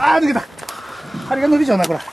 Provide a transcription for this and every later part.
ああ抜けた。針が伸びちゃうなこれ。よ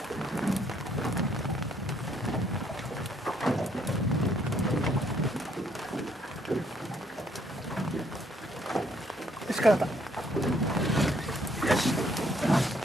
しかかった。よし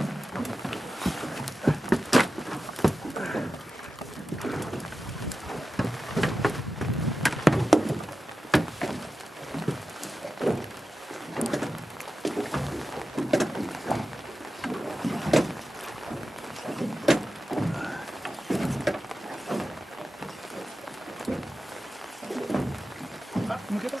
抜けた抜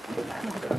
けた。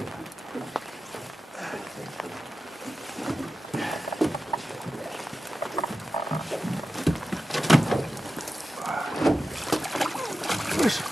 よし。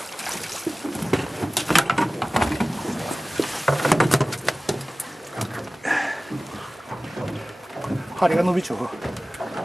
針が伸びちゃう。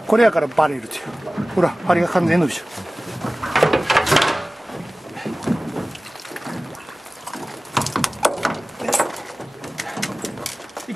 これやからバレるっていう。ほら針が完全に伸びちゃう。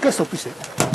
Qué sofisticado.